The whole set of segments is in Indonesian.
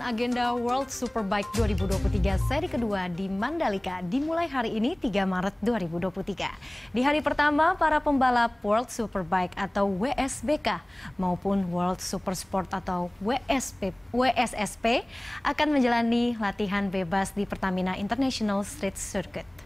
Agenda World Superbike 2023 seri kedua di Mandalika dimulai hari ini 3 Maret 2023. Di hari pertama, para pembalap World Superbike atau WSBK maupun World Supersport atau WSP, WSSP akan menjalani latihan bebas di Pertamina International Street Circuit.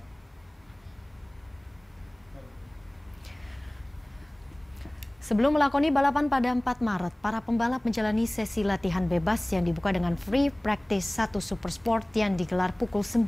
Sebelum melakoni balapan pada 4 Maret, para pembalap menjalani sesi latihan bebas yang dibuka dengan free practice 1 super sport yang digelar pukul 9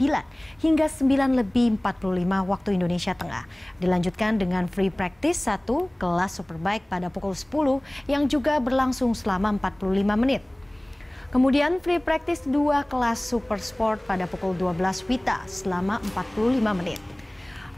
hingga 9 lebih 45 waktu Indonesia Tengah. Dilanjutkan dengan free practice 1 kelas superbike pada pukul 10 yang juga berlangsung selama 45 menit. Kemudian free practice 2 kelas super sport pada pukul 12 WITA selama 45 menit.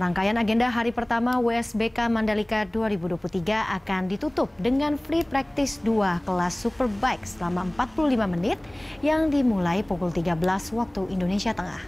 Rangkaian agenda hari pertama WSBK Mandalika 2023 akan ditutup dengan free practice 2 kelas Superbike selama 45 menit yang dimulai pukul 13 waktu Indonesia Tengah.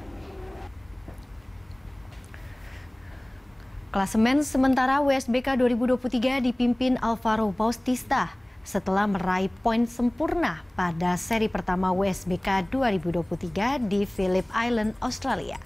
Klasemen sementara WSBK 2023 dipimpin Alvaro Bautista setelah meraih poin sempurna pada seri pertama WSBK 2023 di Phillip Island, Australia.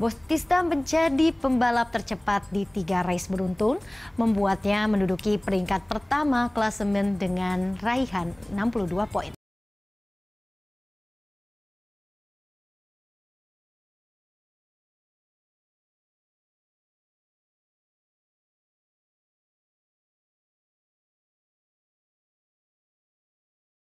Bautista menjadi pembalap tercepat di tiga race beruntun, membuatnya menduduki peringkat pertama klasemen dengan raihan 62 poin.